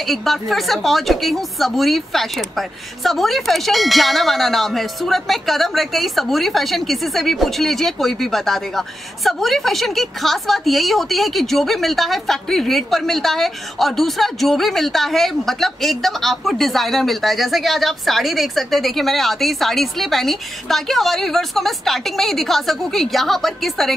मैं एक बार फिर से पहुँच चुकी हूँ सबूरी फ़ैशन पर। सबूरी फ़ैशन जाना माना नाम है। सूरत में कदम रख गई सबूरी फ़ैशन किसी से भी पूछ लीजिए, कोई भी बता देगा। सबूरी फ़ैशन की खास बात यही होती है कि जो भी मिलता है, फैक्ट्री रेट पर मिलता है और दूसरा जो भी मिलता है मतलब एकदम आपको डिज़ाइनर मिलता है। जैसे कि आज आप साड़ी देख सकते हैं। देखिए, मैंने आते ही साड़ी इसलिए पहनी ताकि हमारे व्यूवर्स को मैं स्टार्टिंग में ही दिखा सकूँ की यहाँ पर किस तरह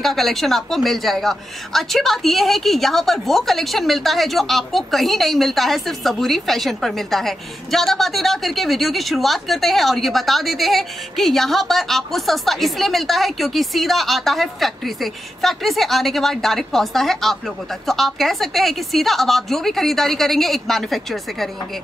का कलेक्शन आपको मिल जाएगा। अच्छी बात यह है कि यहाँ पर वो कलेक्शन मिलता है जो आपको कहीं नहीं मिलता है, सिर्फ़ सिर्फ़ सबूरी फ़ैशन पर मिलता है। ज़्यादा बातें ना करके वीडियो की शुरुआत करते हैं और ये बता देते हैं कि यहाँ पर आपको सस्ता इसलिए मिलता है क्योंकि सीधा आता है फैक्ट्री से। फैक्ट्री से आने के बाद डायरेक्ट पहुँचता है आप लोगों तक। तो आप कह सकते हैं कि सीधा अब आप जो भी खरीदारी करेंगे, एक मैन्युफैक्चर से करेंगे।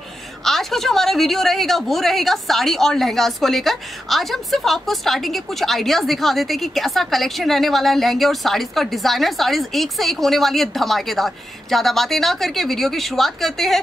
आज का जो हमारा वीडियो रहेगा, वो रहेगा साड़ी और लहंगाज को लेकर। आज हम सिर्फ़ आपको स्टार्टिंग के कुछ आइडियाज़ दिखा देते हैं कि कैसा कलेक्शन रहने वाला है, लहंगे और साड़ीज का। डिज़ाइनर साड़ीज एक से एक होने वाली है धमाकेदार। ज़्यादा बातें ना करके वीडियो की शुरुआत करते हैं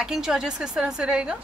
पैकिंग चार्जेस किस तरह से रहेगा?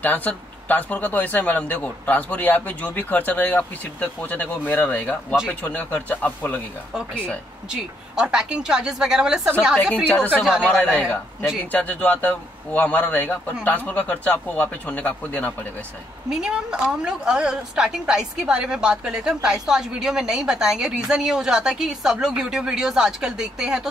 ट्रांसफ़र ट्रांसपोर्ट का तो ऐसा है मैडम देखो ट्रांसपोर्ट यहाँ पे जो भी खर्चा रहेगा आपकी सीट तक पहुँचाने का वो मेरा रहेगा वहाँ पे छोड़ने का खर्चा आपको लगेगा ओके जी। और पैकिंग चार्जेस वगैरह वाले सब सब यहाँ पैकिंग चार्जेस सब हमारा रहेगा। पैकिंग चार्जेस जो आता है वो हमारा रहेगा पर ट्रांसपोर्ट का खर्चा आपको वहाँ पे छोड़ने का आपको देना पड़ेगा ऐसा है। मिनिमम हम लोग स्टार्टिंग प्राइस के बारे में बात कर लेते हैं। हम प्राइस तो आज वीडियो में नहीं बताएँगे। रीजन ये हो जाता है कि सब लोग यूट्यूब वीडियोस आजकल देखते हैं तो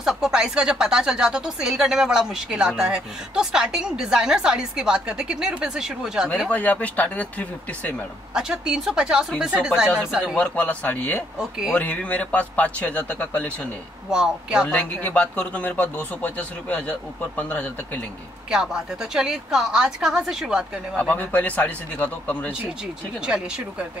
सबको प्राइस का जब पता चल जाता है तो सेल करने में बड़ा मुश्किल आता है। तो स्टार्टिंग डिज़ाइनर साड़ीज की बात करते हैं। कितने रुपए से शुरू हो जाती है? यहाँ पे स्टार्टिंग है थ्री फिफ्टी से मैडम अच्छा तीन सौ पचास रूपए से पचास रूपए वर्क वाला साड़ी है ओके। और हेवी मेरे पास पाँच छह हज़ार तक का कलेक्शन है। वाओ क्या और लहंगे की बात करूँ तो मेरे पास दो सौ पचास रूपए ऊपर पंद्रह हज़ार तक के लेंगे क्या बात है। तो चलिए आज कहाँ से शुरुआत करने अब वाले अभी हैं? पहले साड़ी से दिखाता हूँ कम रेंज जी जी ठीक है चलिए शुरू करते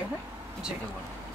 हैं। जी।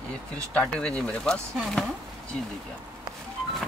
ये फिर स्टार्टिंग रेंज है मेरे पास। हम्म, हम्म। चीज़ देखिए आप।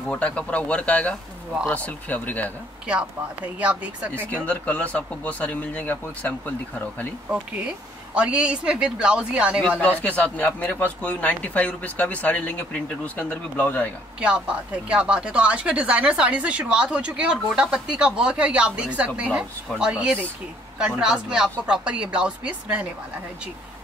गोटा का पूरा वर्क आएगा पूरा सिल्क फैब्रिक आएगा। क्या बात है ये आप देख सकते इसके हैं। अंदर कलर्स आपको बहुत सारे मिल जाएँगे आपको एक सैंपल दिखा रहा हूँ खाली। ओके और ये इसमें विद ब्लाउज ही आने वाला ब्लाउज के साथ में आप मेरे पास कोई नाइन्टी फाइव रुपीज़ का भी साड़ी लेंगे प्रिंटेड उसके अंदर भी ब्लाउज आएगा। क्या बात है क्या बात है। तो आज के डिज़ाइनर साड़ी से शुरुआत हो चुकी है और गोटा पत्ती का वर्क है ये आप देख सकते हैं। और ये देखिए कंट्रास्ट में आपको प्रॉपर ये ब्लाउज पीस रहने वाला है। जी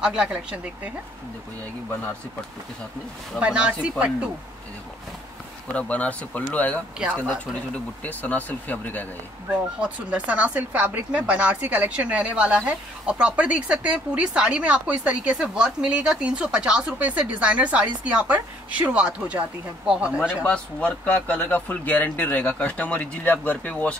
अगला कलेक्शन देखते हैं। देखो ये आएगी बनारसी पट्टू के साथ में। बनारसी पट्टू। देखो। पूरा बनारसी पल्लू आएगा। इसके अंदर छोटे छोटे बुट्टे सना सिल्क फैब्रिक आएगा ये। बहुत सुंदर। सना सिल्क फैब्रिक में बनारसी कलेक्शन रहने वाला है। और प्रॉपर देख सकते हैं पूरी साड़ी में आपको इस तरीके से वर्क मिलेगा। तीन सौ से डिज़ाइनर साड़ीज की यहाँ पर शुरुआत हो जाती है। बहुत हमारे अच्छा। पास वर्क का कलर का फुल गारंटी रहेगा। कस्टमर इजीली आप घर पे वॉश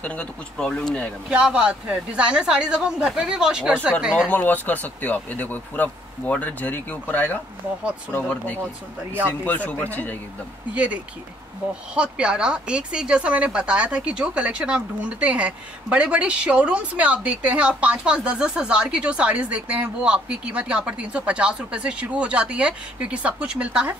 करेंगे तो कुछ प्रॉब्लम नहीं आएगा। क्या बात है। डिज़ाइनर साड़ीज अब हम घर पे भी वॉश कर सकते हैं। नॉर्मल वॉश कर सकते हो आप। ये देखो पूरा बॉर्डर झरी के ऊपर आएगा बहुत सुंदर बहुत सुंदर ये सिंपल सोबर चीज़ आएगी एकदम। ये देखिए बहुत प्यारा। एक से एक जैसा मैंने बताया था कि जो कलेक्शन आप ढूंढते हैं बड़े बड़े शोरूम्स में आप देखते हैं और पाँच पाँच दस दस हज़ार की जो साड़ीज देखते हैं वो आपकी कीमत यहाँ पर तीन सौ पचास रूपए से शुरू हो जाती है क्योंकि सब कुछ मिलता है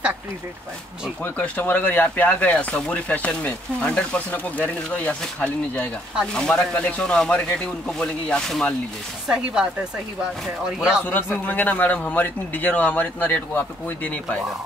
फैक्ट्री रेट पर। और जी। कोई कस्टमर अगर यहाँ पे आ गया सबूरी फ़ैशन में हंड्रेड परसेंट आपको गारंटी देता हूँ यहाँ से खाली नहीं जाएगा। हम्म। हमारा कलेक्शन और हमारे रेट उनको बोलेंगे यहाँ से माल लीजिए सही बात है सही बात है। और सूरत में घूमेंगे ना मैडम हमारी इतनी डिज़ाइन और हमारे इतना रेट को आप कोई दे नहीं पाएगा।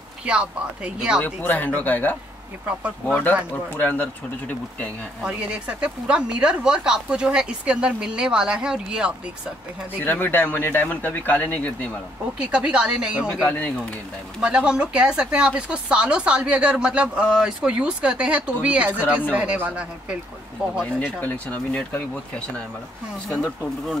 क्या बात है ये ये पूरा हैंडवर्क आएगा। ये प्रॉपर बॉर्डर और पूरा अंदर छोटे छोटे बुट्टे आएँगे और ये देख सकते हैं पूरा मिरर वर्क आपको जो है इसके अंदर मिलने वाला है और ये आप देख सकते हैं सिरामिक डायमंड है डायमंड कभी काले नहीं गिरते मैडम ओके कभी काले नहीं होंगे। काले नहीं होंगे डायमंड मतलब हम लोग कह सकते हैं आप इसको सालों साल भी अगर मतलब इसको यूज़ करते हैं तो, तो भी एज इट इज़ रहने वाला है बिल्कुल बहुत नेट अच्छा। कलेक्शन अभी नेट का भी बहुत फ़ैशन आया मैडम इसके अंदर टोन टू टोन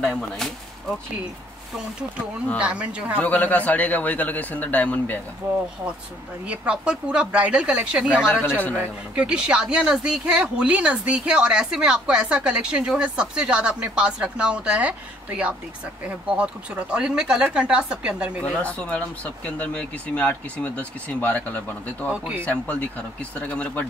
डायमंड आएँगे। ओके। टोन टू टोन हाँ। डायमंड जो है जो कलर का है। साड़ी का वही कलर का इसके अंदर डायमंड भी आएगा। बहुत सुंदर। ये प्रॉपर पूरा ब्राइडल कलेक्शन ही हमारा चल रहा है। है क्योंकि शादियाँ नज़दीक है होली नज़दीक है और ऐसे में आपको ऐसा कलेक्शन जो है सबसे ज़्यादा अपने पास रखना होता है। तो ये आप देख सकते हैं बहुत खूबसूरत। और इनमें कलर कंट्रास्ट सबके अंदर में कलर्स तो मैडम सबके अंदर में किसी में आठ किसी में दस किसी में बारह कलर बनाते हैं। तो आपको सैंपल दिखा रहा हूँ किस तरह का मेरे पास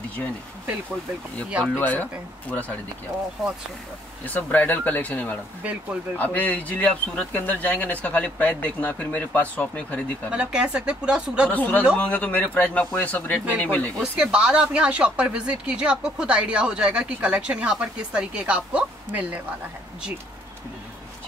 डिज़ाइन है। बिल्कुल बिल्कुल। ये ये पल्लू आएगा पूरा साड़ी देखिए बहुत सुंदर। ये सब ब्राइडल कलेक्शन है मैडम। बिल्कुल आप बिल्कुल। ये इजीली आप सूरत के अंदर जाएँगे ना इसका खाली प्राइस देखना फिर मेरे पास शॉप में खरीदी करना। मतलब कह सकते हैं पूरा सूरत सूरत घूमेंगे तो मेरे प्राइस में आपको ये सब रेट में नहीं। मिलेगी। उसके बाद आप यहाँ शॉप पर विज़िट कीजिए आपको खुद आइडिया हो जाएगा की कलेक्शन यहाँ पर किस तरीके का आपको मिलने वाला है। जी।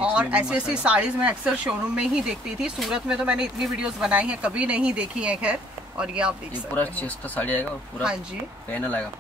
और ऐसी ऐसी साड़ीज मैं अक्सर शोरूम में ही देखती थी। सूरत में तो मैंने इतनी वीडियोस बनाई हैं कभी नहीं देखी हैं खैर। और ये आप देख पूरा सकते हैं। चेस्ट का साड़ी आएगा और पूरा हाँ जी। पैनल आएगा।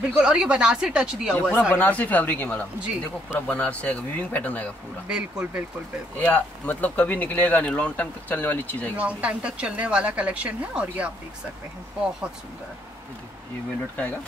बिल्कुल और ये बनारसी टच दिया हुआ पूरा है बनारसी फैब्रिक है मैडम। जी। देखो पूरा बनारसी आएगा विविंग पैटर्न आएगा पूरा। बिल्कुल बिल्कुल बिल्कुल। ये मतलब कभी निकलेगा नहीं लॉन्ग टाइम तक चलने वाली चीज़ आएगी लॉन्ग टाइम तक चलने वाला कलेक्शन है और ये आप देख सकते हैं बहुत सुंदर। ये ये वेलवेट का आएगा।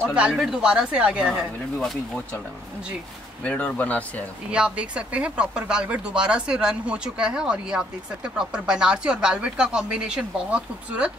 और वेलवेट दोबारा से आ गया हाँ, है। वेलवेट भी वापिस बहुत चल रहा है जी। वेलवेट और बनारसी आएगा ये आप देख सकते हैं प्रॉपर वेलवेट दोबारा से रन हो चुका है और ये आप देख सकते हैं प्रॉपर बनारसी और वेलवेट का कॉम्बिनेशन बहुत खूबसूरत।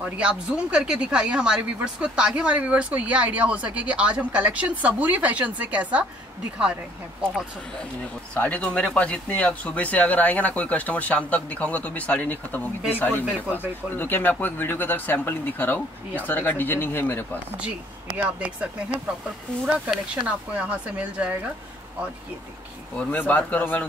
और ये आप जूम करके दिखाइए हमारे व्यूवर्स को ताकि हमारे व्यूवर्स को ये आइडिया हो सके कि आज हम कलेक्शन सबूरी फ़ैशन से कैसा दिखा रहे हैं। बहुत सुंदर। साड़ी तो मेरे पास जितनी अब सुबह से अगर आएँगे ना कोई कस्टमर शाम तक दिखाऊँगा तो भी साड़ी नहीं खत्म होगी बिल्कुल, साड़ी बिल्कुल, बिल्कुल। तो क्या मैं आपको एक वीडियो के तक सैंपल दिखा रहा हूँ। इस तरह का डिज़ाइनिंग है। मेरे पास। जी ये आप देख सकते हैं प्रॉपर पूरा कलेक्शन आपको यहाँ से मिल जाएगा। और ये देखिए और मैं बात करूँ। मैडम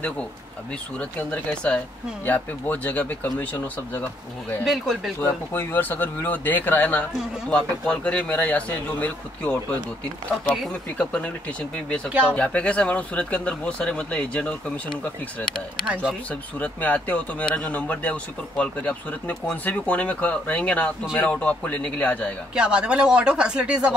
देखो अभी सूरत के अंदर कैसा है यहाँ पे बहुत जगह पे कमीशन और सब जगह हो गया है। बिल्कुल तो आपको कोई व्यूअर्स अगर वीडियो देख रहा है ना तो आप पे कॉल करिए मेरा यहाँ से जो मेरी खुद की ऑटो है दो तीन तो आपको मैं पिकअप करने के लिए स्टेशन पे भी भेज सकता हूँ। यहाँ पे कैसा है मैडम सूरत के अंदर बहुत सारे मतलब एजेंट और कमीशन उनका फिक्स रहता हाँ। है तो आप सब सूरत में आते हो तो मेरा जो नंबर दिया है उसी पर कॉल करिए। आप सूरत में कौन से भी कोने में रहेंगे ना तो मेरा ऑटो आपको लेने के लिए आ जाएगा। क्या बात है मतलब ऑटो फैसिलिटीज़ अब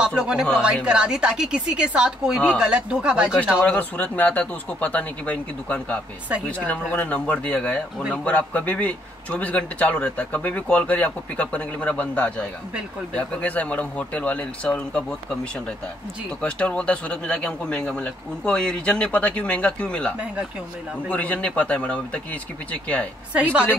आप लोगों ने हाँ, प्रोवाइड करा दी ताकि किसी के साथ कोई भी हाँ, गलत धोखाबाजी कोई ना कस्टमर अगर हो सूरत में आता है तो उसको पता नहीं कि भाई इनकी दुकान कहाँ पे है। तो इसके हम लोगों ने नंबर दिया गया है। वो नंबर आप कभी भी 24 घंटे चालू रहता है। कभी भी कॉल करिए आपको पिकअप करने के लिए मेरा बंदा आ जाएगा। बिल्कुल यहाँ पे कैसा है मैडम होटल वाले रिक्शा वाले उनका बहुत कमीशन रहता है। तो कस्टमर बोलता है सूरत में जाके हमको महँगा मिला। उनको ये रीजन नहीं पता क्यों महँगा क्यों मिला। महँगा क्यों मिला उनको रीजन नहीं पता है मैडम अभी तक कि इसके पीछे क्या है। सही बात है बोल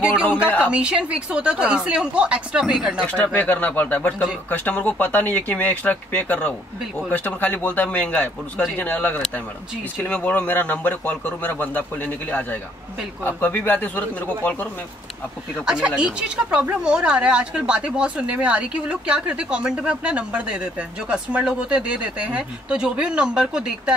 क्योंकि रहा हूँ उनका कमीशन फिक्स होता है तो हाँ। इसलिए उनको एक्स्ट्रा पे करना एक्स्ट्रा पे। करना पड़ता है। बट कस्टमर को पता नहीं है की मैं एक्स्ट्रा पे कर रहा हूँ। वो कस्टमर खाली बोलता है महँगा है। पर उसका रीजन अलग रहता है मैडम। इसके। लिए मैं बोल रहा हूँ मेरा नंबर है कॉल करो मेरा बंदा आपको लेने के लिए आ जाएगा। बिल्कुल। आप कभी भी आते सूरत मेरे को कॉल करो मैं आपको पिकअप अच्छा एक चीज़ का प्रॉब्लम और आ रहा है आजकल बातें बहुत सुनने में आ रही कि वो लोग क्या करते हैं कमेंट में अपना नंबर दे देते हैं। जो कस्टमर लोग होते हैं दे देते हैं। तो जो भी उन नंबर को देखता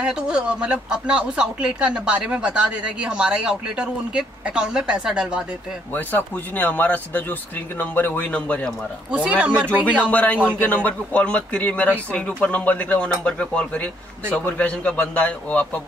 है तो वो मतलब अपना उस आउटलेट का बारे में बता देता है कि हमारा ये आउटलेट है और वो उनके अकाउंट में पैसा डलवा देते हैं। वैसा कुछ नहीं हमारा सीधा जो स्क्रीन के नंबर है वही नंबर है हमारा। उसी नंबर जो भी नंबर आएँगे उनके नंबर पे कॉल मत करिए। मेरा स्क्रीन के ऊपर नंबर दिख रहा है वो नंबर पे कॉल करिए। सबुर फ़ैशन का बंदा है वो आपका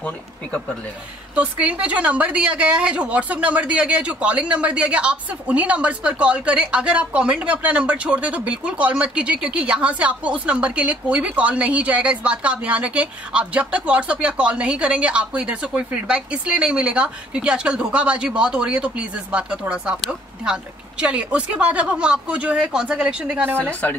फ़ोन पिकअप कर लेगा। तो स्क्रीन पे जो नंबर दिया गया है जो व्हाट्सअप नंबर दिया गया है जो कॉलिंग नंबर दिया गया आप सिर्फ़ उन्हीं नंबर्स पर कॉल करें। अगर आप कमेंट में अपना नंबर छोड़ दे तो बिल्कुल कॉल मत कीजिए क्योंकि यहाँ से आपको उस नंबर के लिए कोई भी कॉल नहीं जाएगा। इस बात का आप ध्यान रखें। आप जब तक व्हाट्सअप या कॉल नहीं करेंगे आपको इधर से कोई फीडबैक इसलिए नहीं मिलेगा क्योंकि आजकल धोखाबाजी बहुत हो रही है। तो प्लीज़ इस बात का थोड़ा सा आप लोग ध्यान रखें। चलिए उसके बाद अब हम आपको जो है कौन सा कलेक्शन दिखाने वाले सिल्क साड़ी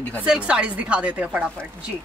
दिखा सिल्क देता हूँ। साड़ीज दिखा देते हैं फटाफट। जी।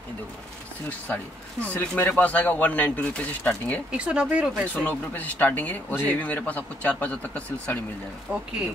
सिल्क साड़ी हम्म। सिल्क मेरे पास आएगा वन नाइन्टी रुपए से स्टार्टिंग है। एक सौ नब्बे रुपए एक सौ नब्बे रुपए से स्टार्टिंग है और। ये भी मेरे पास आपको चार पाँच हज़ार तक का सिल्क साड़ी मिल जाएगा। ओके।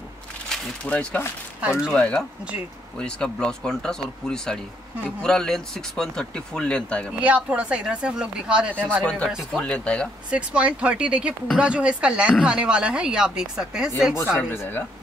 ये पूरा इसका हाँ पल्लू आएगा। जी। और इसका ब्लाउज कॉन्ट्रास्ट और पूरी साड़ी ये पूरा length six point thirty full length आएगा हम्म। ये आप थोड़ा सा इधर से हम लोग दिखा देते हैं सिक्स हमारे पॉइंट थर्टी फुल लेंथ आएगा। 6.30 देखिए पूरा जो है इसका लेंथ आने वाला है ये आप देख सकते हैं सिल्क साड़ी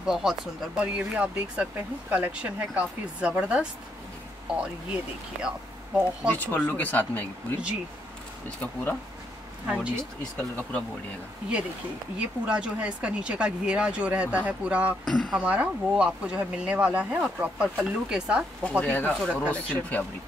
बहुत सुंदर। और ये भी आप देख सकते हैं कलेक्शन है काफ़ी ज़बरदस्त। और ये देखिए आप। बहुत पल्लू के साथ में आएगी पूरी? जी। इसका पूरा? हाँ बॉडी इस, इस कलर का पूरा बॉडी आएगा ये देखिए ये पूरा जो है इसका नीचे का घेरा जो रहता हाँ। है पूरा हमारा वो आपको जो है मिलने वाला है और प्रॉपर पल्लू के साथ बहुत ही खूबसूरत rose silk fabric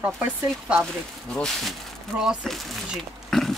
proper silk fabric rose silk raw silk जी।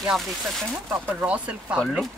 ये आप देख सकते हैं प्रॉपर रॉ सिल्क फैब्रिक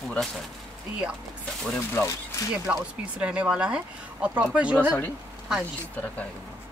पूरा साड़ी। ये आप देख सकते और ये ब्लाउज। ये ब्लाउज पीस रहने वाला है। और प्रॉपर जो है हाँ जी। इस तरह का।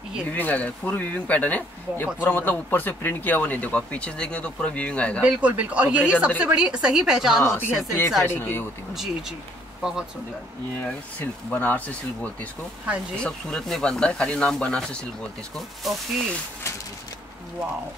वीविंग आएगा पूरा वीविंग पैटर्न है। ये पूरा मतलब ऊपर से प्रिंट किया हुआ नहीं देखो आप पीछे से देखेंगे तो पूरा वीविंग आएगा। बिल्कुल बिल्कुल। और यही सबसे बड़ी सही पहचान हाँ, होती है सिल्क साड़ी की। होती है। जी जी। बहुत सुंदर। ये सिल्क बनारसी सिल्क बोलते हैं इसको। हाँ जी। सब सूरत में बनता है खाली नाम बनारसी सिल्क बोलते हैं इसको। ओके। वाओ।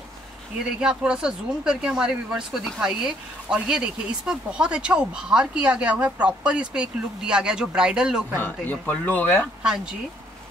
ये देखिए आप थोड़ा सा जूम करके हमारे व्यूवर्स को दिखाइए। और ये देखिए इस पर बहुत अच्छा उभार किया गया हुआ है। प्रॉपर इस पे एक लुक दिया गया जो ब्राइडल लोग हाँ, पहनते ये हैं। पल्लू हो गया। हाँ जी।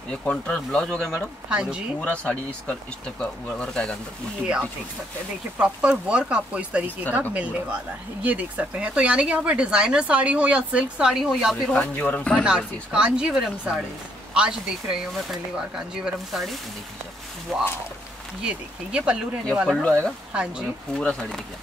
ये कॉन्ट्रास्ट ब्लाउज हो गया मैडम हाँ जी। पूरा साड़ी इस कर इस टाइप का वर्क आएगा अंदर ये आप देख सकते हैं। देखिए प्रॉपर वर्क आपको इस तरीके इस का का मिलने वाला है। ये देख सकते हैं। तो यानी कि यहाँ पर डिज़ाइनर साड़ी हो या सिल्क साड़ी हो या फिर हो कांजीवरम साड़ी बनारसी कांजीवरम साड़ी। आज देख रही हूँ मैं पहली बार कांजीवरम साड़ी। देखिए वाह ये देखिए ये पल्लू रहने वाला पल्लू आएगा। हाँ जी। पूरा साड़ी देखिए.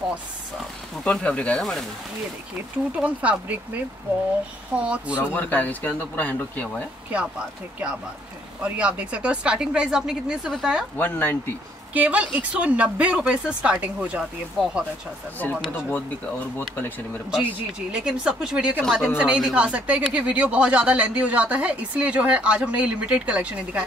टू टोन फैब्रिक आएगा मैडम? ये। देखिए टू टोन फैब्रिक में बहुत पूरा वर्क आएगा इसके अंदर पूरा हैंडवर्क किया हुआ है। क्या बात है क्या बात है। और ये आप देख सकते हो स्टार्टिंग प्राइस आपने कितने से बताया? 190 केवल एक सौ नब्बे रूपए से स्टार्टिंग हो जाती है। बहुत अच्छा सर बहुत में तो अच्छा। बहुत भी और बहुत कलेक्शन है मेरे पास। जी जी जी लेकिन सब कुछ वीडियो के माध्यम से नहीं available दिखा है। सकते क्योंकि वीडियो बहुत ज़्यादा लेंदी हो जाता है। इसलिए जो है आज हमने ये लिमिटेड कलेक्शन ही दिखाया।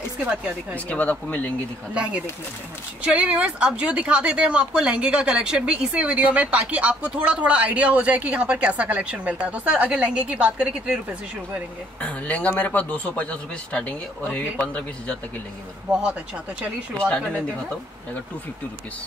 इसके बाद क्या दिखाएँगे? इसके बाद आपको मैं लेंगे दिखाता हूँ। लहंगे देख लेते हैं चलिए व्यूअर्स अब जो दिखा देते हैं हम आपको लहंगे का कलेक्शन भी इसी वीडियो में ताकि आपको थोड़ा थोड़ा आइडिया हो जाए की यहाँ पर कैसा कलेक्शन मिलता है। तो सर अगर लहंगे की बात करें कितने रुपये से शुरू करेंगे? लहंगा मेरे पास दो सौ पचास रूपए स्टार्टिंग है और. पंद्रह बीस हज़ार तक के लेंगे बहुत अच्छा तो चलिए शुरुआत कर लेते दिखाता हैं हूँ। रहेगा टू फिफ्टी रुपीज़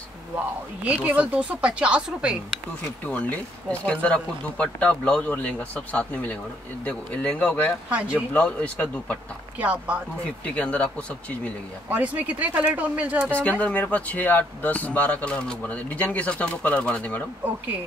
ये केवल दो सौ पचास रूपए। टू फिफ्टी ओनली इसके अंदर आपको दुपट्टा ब्लाउज और लहंगा सब साथ में मिलेगा। देखो ये लहंगा हो गया हाँ ये ब्लाउज और इसका दुपट्टा। क्या बात टू फिफ्टी के अंदर आपको सब चीज़ मिलेगी और इसमें कितने कलर टोन मिल जाता है इसके अंदर मेरे पास छह आठ दस बारह कलर हम लोग बनाते हैं। डिज़ाइन के हिसाब से हम लोग कलर बनाते हैं मैडम ओके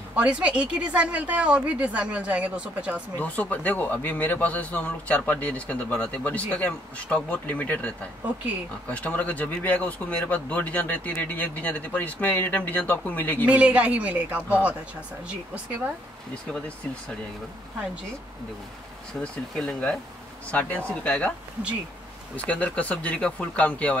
और इसमें एक ही डिज़ाइन मिलता है और भी डिज़ाइन मिल जाएँगे 250 में? दो सौ देखो अभी मेरे पास है हम लोग चार पाँच डिज़ाइन इसके अंदर बनाते हैं। बट इसका स्टॉक बहुत लिमिटेड रहता है। ओके हाँ, कस्टमर अगर जब भी आएगा उसको मेरे पास दो डिज़ाइन रहती है रेडी एक डिज़ाइन रहती है पर इसमें एनी टाइम डिज़ाइन तो आपको मिलेगी मिलेगा ही मिलेगा बहुत अच्छा सर। जी उसके बाद? इसके बाद सिल्क साड़ी आएगी मैडम हाँ जी। देखो इसके अंदर सिल्क लहंगा है साटिन सिल्क आएगा। जी। उसके अंदर कसब जरी का फुल काम किया हुआ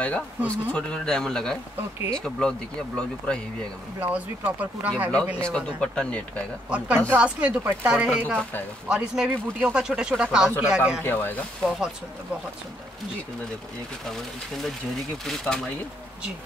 आएगा उसको छोटे छोटे डायमंड लगाए ओके। इसका ब्लाउज देखिए ब्लाउज भी पूरा हेवी आएगा ब्लाउज भी प्रॉपर पूरा ब्लाउज इसका दुपट्टा नेट का आएगा और कंट्रास्ट में दुपट्टा रहेगा। और इसमें भी बूटियों का छोटा छोटा काम किया काम किया हुआ बहुत सुंदर बहुत सुंदर। जी। इसके अंदर देखो एक काम है इसके अंदर जरी की पूरी काम आएगी। जी।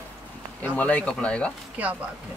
ये मलाई कपड़ा आएगा। क्या बात है।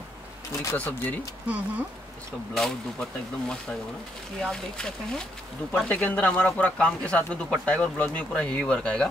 पूरी कसब जरी। हम्म हम्म। इसका ब्लाउज दुपट्टा एकदम मस्त आएगा मैडम ये आप देख सकते हैं। दुपट्टे के अंदर हमारा पूरा काम के साथ में दुपट्टा आएगा और ब्लाउज में पूरा हेवी वर्क आएगा।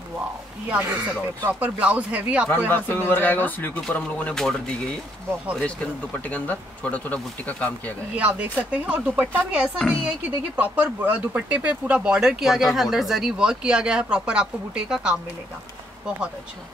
ये आप देख सकते हैं। प्रॉपर ब्लाउज हैवी आपको यहाँ से वर्क आएगा और स्लीव के ऊपर हम लोगों ने बॉर्डर दी गई है। बहुत और इसके अंदर दुपट्टे के अंदर छोटा छोटा बुट्टी का काम किया गया ये आप देख सकते हैं। और दुपट्टा भी ऐसा नहीं है की देखिए प्रॉपर दुपट्टे पे पूरा बॉर्डर किया गया है अंदर जरी वर्क किया गया है प्रॉपर आपको बूटे का काम मिलेगा। बहुत अच्छा।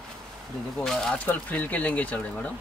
देखो आजकल फ्रिल के लहंगे चल रहे हैं मैडम।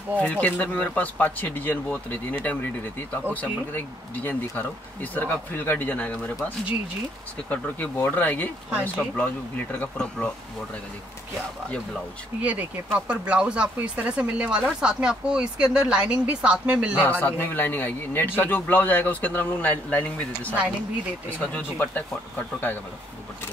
फ्रिल के अंदर भी मेरे पास पाँच छह डिज़ाइन बहुत रहती है एनी टाइम रेडी रहती है तो आपको सैंपल के एक डिज़ाइन दिखा रहा हूँ। इस तरह का फ्रिल का डिज़ाइन आएगा मेरे पास। जी जी। इसके कटोर की बॉर्डर आएगी हाँ और इसका ब्लाउज ग्लिटर का पूरा बॉर्डर आएगा देखो। क्या बात ये ब्लाउज ये देखिए प्रॉपर ब्लाउज आपको इस तरह से मिलने वाला है और साथ में आपको इसके अंदर लाइनिंग भी साथ में मिलने हाँ साथ में भी लाइनिंग आएगी। नेट का जो ब्लाउज आएगा उसके अंदर हम लोग लाइनिंग भी देते हैं लाइनिंग भी देते इसका जो दुपट्टा है कटोर का आएगा मतलब दुपट्टे के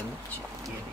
अंदर।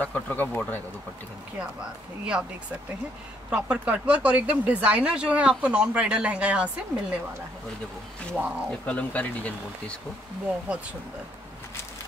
पूरा कटोर का बॉर्डर आएगा दुपट्टे के। क्या बात है ये आप देख सकते हैं। प्रॉपर कटवर्क और एकदम डिज़ाइनर जो है आपको नॉन ब्राइडल लहंगा यहाँ से मिलने वाला है। और देखो वाह ये कलमकारी डिज़ाइन बोलते हैं इसको। बहुत सुंदर।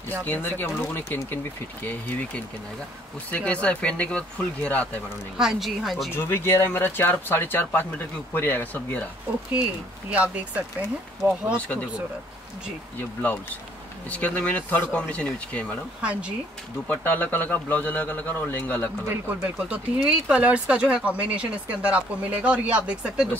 इसके अंदर की हम। लोगों ने कैन कैन भी फिट किया है हेवी कैन कैन आएगा। उससे कैसा है पहनने के बाद फुल घेरा आता है मैडम हाँ जी हाँ और जी। जो भी घेरा है मेरा चार साढ़े चार पाँच मीटर के ऊपर ही आएगा सब घेरा। ओके ये आप देख सकते हैं। बहुत इसका देखो। खूबसूरत। जी। ये ब्लाउज इसके अंदर मैंने थर्ड कॉम्बिनेशन यूज़ किया है मैडम हाँ जी। दुपट्टा अलग अलग का ब्लाउज अलग अलग और लहंगा अलग बिल्कुल बिल्कुल। तो थ्री कलर्स का जो है कॉम्बिनेशन इसके अंदर आपको मिलेगा और ये आप देख सकते हैं जो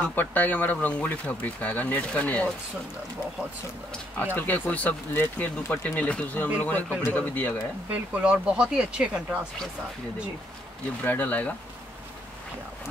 दुपट्टा। है मैडम रंगोली फैब्रिक का आएगा नेट का नहीं बहुत सुंदर बहुत सुंदर। आजकल क्या कोई सब लेट के दुपट्टे नहीं लेते उसे हम लोगों ने कपड़े का भी दिया गया है। बिल्कुल और बहुत ही अच्छे कंट्रास्ट के साथ। ये ब्राइडल आएगा।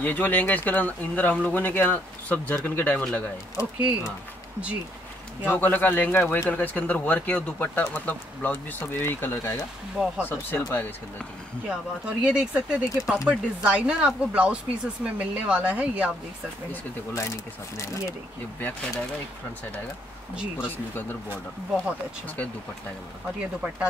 ये जो लहंगा इसके अंदर हम लोगों ने क्या सब झरकन के डायमंड लगाए। हैं। ओके। हाँ। जी। जो कलर का लहंगा है वही कलर का इसके अंदर वर्क है और दुपट्टा मतलब ब्लाउज भी सब यही कलर का आएगा। बहुत सब अच्छा। सेल पाएगा इसके अंदर क्या बात। और ये देख सकते हैं देखिए प्रॉपर डिज़ाइनर आपको ब्लाउज पीसेस में मिलने वाला है ये आप देख सकते हैं। इसके देखो लाइनिंग के साथ में ये देखिए। बैक साइड आएगा एक फ्रंट साइड आएगा। जी पूरा स्लीव के अंदर बॉर्डर। बहुत अच्छा। इसका दुपट्टा मैडम और ये दुपट्टा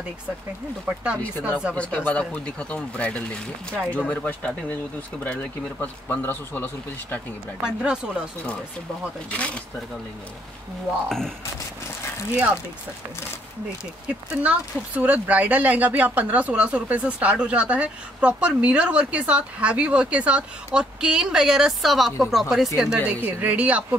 देख सकते हैं। दुपट्टा भी इसका आप- इसके बाद आपको दिखाता हूँ ब्राइडल लेंगे। जो मेरे पास स्टार्टिंग रेंज होती है उसके ब्राइडल की मेरे पास पंद्रह सौ सोलह सौ रुपए स्टार्टिंग है ब्राइडल। पंद्रह सोलह सौ हाँ। रुपए से। बहुत अच्छा। इस तरह का लेंगे वाह। ये आप देख सकते हैं। देखिए कितना खूबसूरत ब्राइडल लहंगा भी आप पंद्रह सोलह सौ रुपए से स्टार्ट हो जाता है। प्रॉपर मिरर वर्क के साथ हैवी वर्क के साथ और केन वगैरह सब आपको प्रॉपर हाँ, इसके अंदर देखिए। रेडी आपको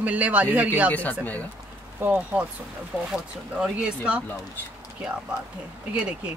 मिलने वाली है ये आप देख सकते हैं। बहुत सुंदर बहुत सुंदर और ये इसका ब्लाउज क्या बात है ये देखिए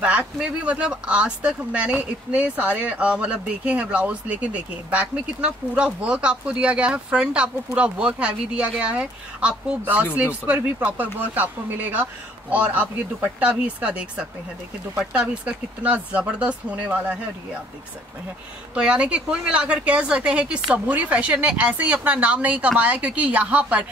बैक में भी मतलब आज तक मैंने इतने सारे आ, मतलब देखे हैं ब्लाउज लेकिन देखिए बैक में कितना पूरा वर्क आपको दिया गया है फ्रंट आपको पूरा वर्क हैवी दिया गया है आपको स्लीव्स पर भी प्रॉपर वर्क आपको मिलेगा और आप ये दुपट्टा भी इसका देख सकते हैं देखिए दुपट्टा भी इसका कितना ज़बरदस्त होने वाला है और ये आप देख सकते हैं। तो यानी कि कुल मिलाकर कह सकते हैं कि सबूरी फ़ैशन ने ऐसे ही अपना नाम नहीं कमाया क्योंकि यहाँ पर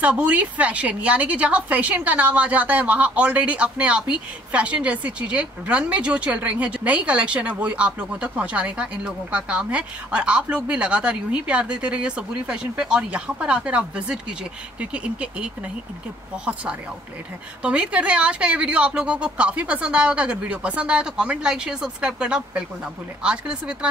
सबूरी फ़ैशन यानी कि जहाँ फ़ैशन का नाम आ जाता है वहाँ ऑलरेडी अपने आप ही फ़ैशन जैसी चीज़ें रन में जो चल रही है, जो नई कलेक्शन है, वो आप लोगों तक पहुँचाने का, इन लोगों का काम है। और आप लोग भी लगातार यूँ ही प्यार देते रहिए सबूरी फ़ैशन पे। और यहाँ पर आकर आप विज़िट कीजिए, क्योंकि इनके एक नहीं, इनके बहुत सारे आउटलेट हैं। तो उम्मीद करते हैं आज का ये वीडियो आप लोगों को काफ़ी पसंद आया होगा। अगर वीडियो पसंद आया तो कॉमेंट लाइक शेयर सब्सक्राइब करना बिल्कुल ना भूलें। आज के लिए सिर्फ़ इतना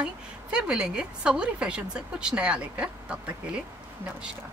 ही। फिर मिलेंगे सबूरी फ़ैशन से कुछ नया लेकर। तब तक के लिए नमस्कार।